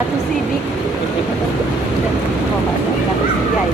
to see big บอกว่าจะไป see ใหญ่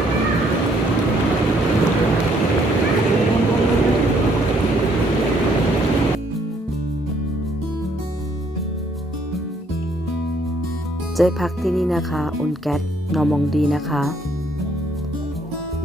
เจ้พักที่นี่นะคะอุนแก๊สนอมองดีนะคะ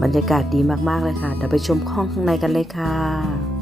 บรรยากาศดีมาก ๆ เลยค่ะ เดี๋ยวไปชมห้องข้างในกันเลยค่ะ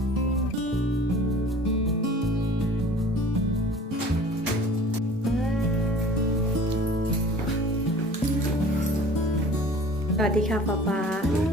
สวัสดีค่ะป๊าป๊า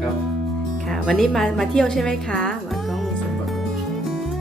ครับค่ะ วันนี้มามาเที่ยวใช่ไหมคะมากล้อง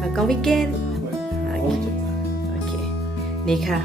มากล้องวิกเกนโอเคโอเคนี่ค่ะ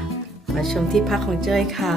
มาชมที่พักของเจ้ยค่ะ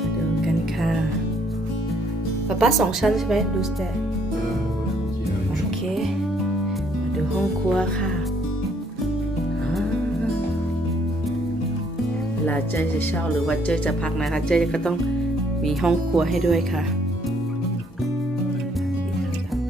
มาดูกันค่ะป๊าป๊าสองชั้นใช่ไหมดูสเตย์โอเคมาดูห้องครัวค่ะอ่าเวลาเจ้ยจะเช่าหรือว่าเจ้ยจะพักนะคะเจ้ยก็ต้อง มีห้องครัวให้ด้วยค่ะมีทำ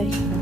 ด้วยค่ะ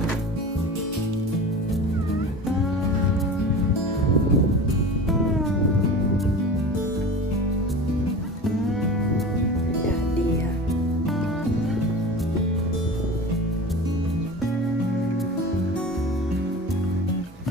อากาศดีค่ะ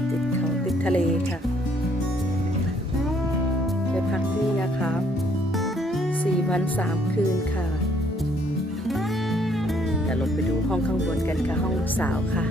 ติดเขาติดทะเลค่ะจะพักที่นะคะสี่วันสามคืนค่ะ เดี๋ยวลงไปดูห้องข้างบนกันค่ะ ห้องลูกสาวค่ะ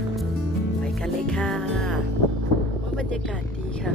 ไปกันเลยค่ะว่าบรรยากาศดีค่ะ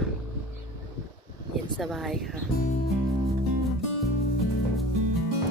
เย็นสบายค่ะ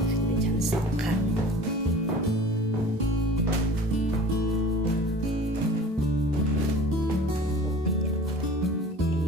ขึ้นไปชั้นสองค่ะ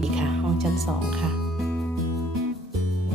นี่ค่ะ ห้องชั้นสองค่ะ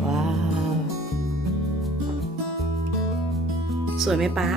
ว้าว สวยไหมป๊า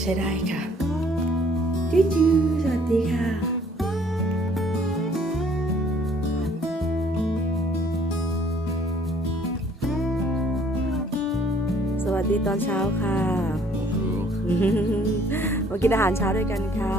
ใช้ได้ค่ะจูจูสวัสดีค่ะสวัสดีตอนเช้าค่ะ มากินอาหารเช้าด้วยกันค่ะ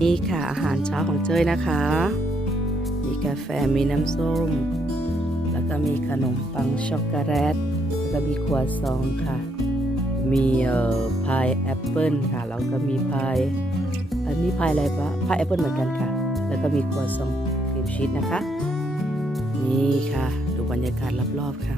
นี่ค่ะอาหารเช้าของเจ้ยนะคะ มีกาแฟ มีน้ำส้ม แล้วก็มีขนมปังช็อกโกแลต แล้วก็มีครัวซองค่ะ มีเอ่อพายแอปเปิลค่ะ แล้วก็มีพายอันนี้พายอะไรปะพายแอปเปิลเหมือนกันค่ะ แล้วก็มีครัวซองครีมชีสนะคะ นี่ค่ะ ดูบรรยากาศรอบๆค่ะ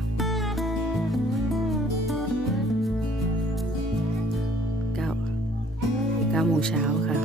เก้าเก้าโมงเช้าค่ะ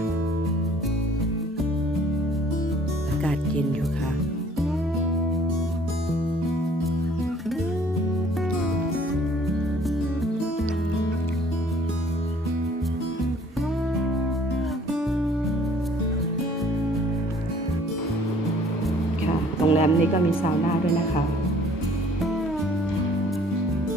อากาศเย็นอยู่ค่ะ รงแรมนี้ก็มีซาวน่าด้วยนะคะ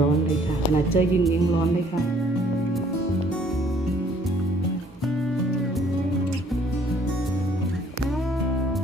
ร้อนๆเลยค่ะขนาดเจอยินยังร้อนเลยค่ะ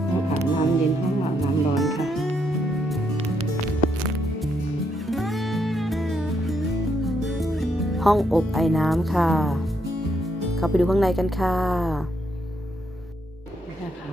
ห้องอาบน้ำเย็นห้องอาบน้ำร้อนค่ะห้องอบไอ้น้ำค่ะ เข้าไปดูข้างในกันค่ะนี่นะคะ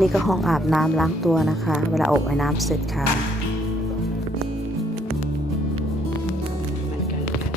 นี่ก็ห้องอาบน้ำล้างตัวนะคะ เวลาอบไอ้น้ำเสร็จค่ะเหมือนกันค่ะ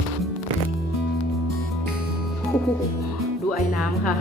โอ้โหดูไอ้น้ำค่ะ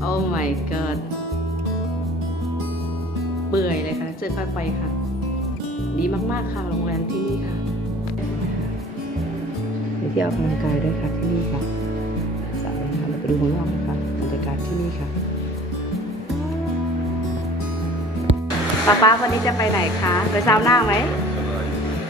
โอ้ my god เปื่อยเลยค่ะเจอค่อยไปค่ะ ดีมากๆค่ะ โรงแรมที่นี่ค่ะไปเที่ออกกำลังกายด้วยค่ะที่นี่ค่ะสระว่ายน้ำแล้วก็ดูข้างนอกนะคะบรรยากาศที่นี่ค่ะป้าป้าวันนี้จะไปไหนคะไปซาวน่าไหม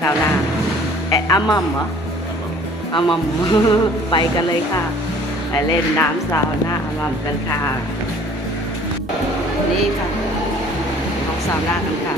ซาวน่าเอะอามัมเหรออามัมไปกันเลยค่ะไปเล่นน้ำซาวน่าอามัมกันค่ะ นี่ค่ะ ของซาวน่ากันค่ะ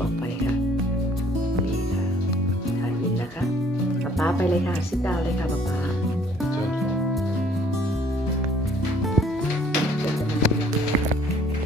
ออกไปค่ะ นี่ค่ะถ่ายยินนะคะป๊าป๊าไปเลยค่ะซิดดาวเลยค่ะป๊าป๊า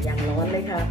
อย่างร้อนเลยค่ะ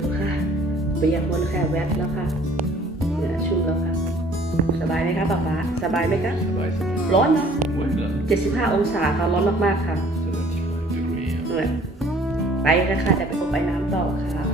ดูค่ะเปียกบนแค่แวบแล้วค่ะเหงื่อชุ่มแล้วค่ะ สบายไหมคะป๊าป๊าสบายไหมคะร้อนเนอะ75องศาค่ะ ร้อนมากๆค่ะเหนื่อยไปนะคะเดี๋ยวไปอบไปน้ำต่อค่ะ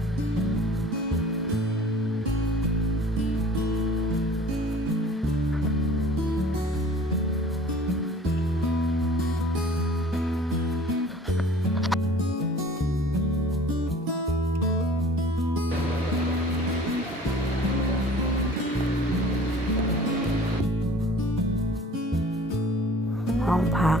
พัก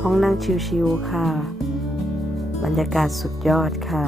ห้องนั่งชิวๆค่ะ บรรยากาศสุดยอดค่ะ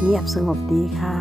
เงียบสงบดีค่ะ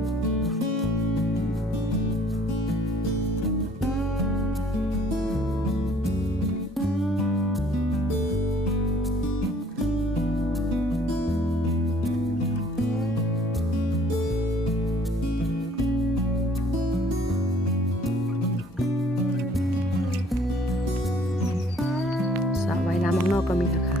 ก็มีนะคะ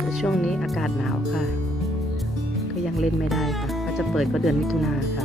แต่ช่วงนี้อากาศหนาวค่ะ ก็ยังเล่นไม่ได้ค่ะ ก็จะเปิดก็เดือนมิถุนาค่ะ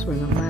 สวยมากๆ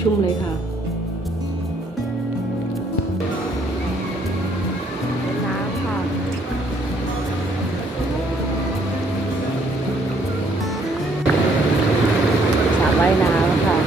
ชุ่มเลยค่ะน้ำค่ะสระว่ายน้ำค่ะ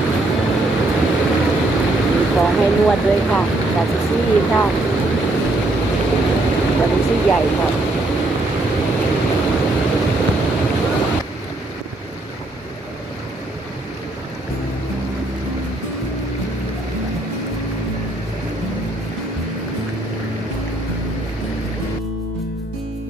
มีฟองให้นวดด้วยค่ะจากุซี่ค่ะจากุซี่ใหญ่ค่ะ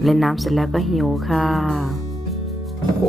เล่นน้ำเสร็จแล้วก็หิวค่ะโอ้โห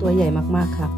ตัวใหญ่มากๆครับ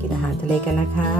กินอาหารทะเลกันนะคะ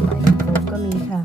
หอยนางรมก็มีค่ะ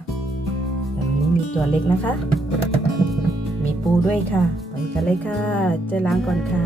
แต่วันนี้มีตัวเล็กนะคะ มีปูด้วยค่ะไปกันเลยค่ะ เจะล้างก่อนค่ะ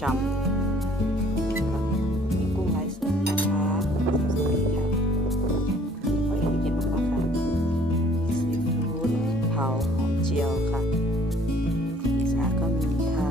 ฉ่มีกุ้งลายเสือนะคะสวัสดีค่ะวันนเย็นมากค่ะซีฟู้ดเผาหอมเจียวค่ะสาก็มีค่ะ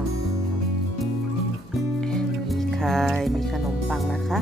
มีไข่มีขนมปังนะคะ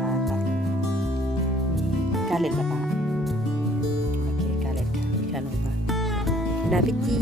มาค่ะมีกาเล็ตกระปะโอเคกาเล็ตค่ะมีขนมปังนาบิจี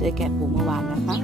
เจอแกะปูเมื่อวานนะคะ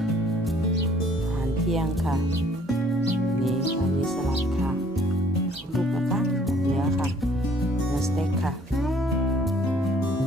อาหารเที่ยงค่ะ นี่ค่ะมีสลัดค่ะลูกนะคะเนื้อค่ะเนื้อสเต็กค่ะ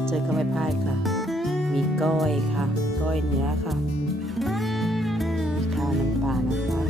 เจอก็ไม่พลาดค่ะ มีก้อยค่ะ ก้อยเนื้อค่ะมีข้าวน้ำปลานะคะ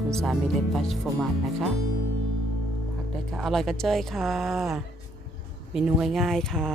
คุณสามีเลปัชโฟมาตนะคะผักได้ค่ะ อร่อยกระเจยค่ะ เมนูง่ายๆค่ะ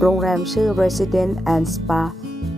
โรงแรมชื่อ Resident and Spa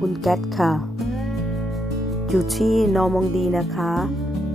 อุนแกตค่ะ อยู่ที่นอร์มองดีนะคะ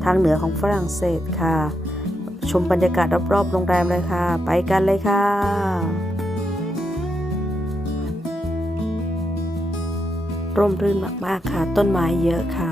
ทางเหนือของฝรั่งเศสค่ะ ชมบรรยากาศรอบๆโรงแรมเลยค่ะ ไปกันเลยค่ะร่มรื่นมาก ๆ ค่ะ ต้นไม้เยอะค่ะ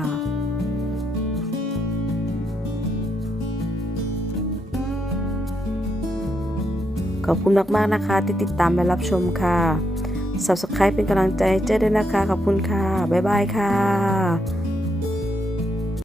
ขอบคุณมาก ๆ นะคะ ที่ติดตามและรับชมค่ะ Subscribe เป็นกำลังใจเจ้ด้วยนะคะ ขอบคุณค่ะ บ๊ายบายค่ะ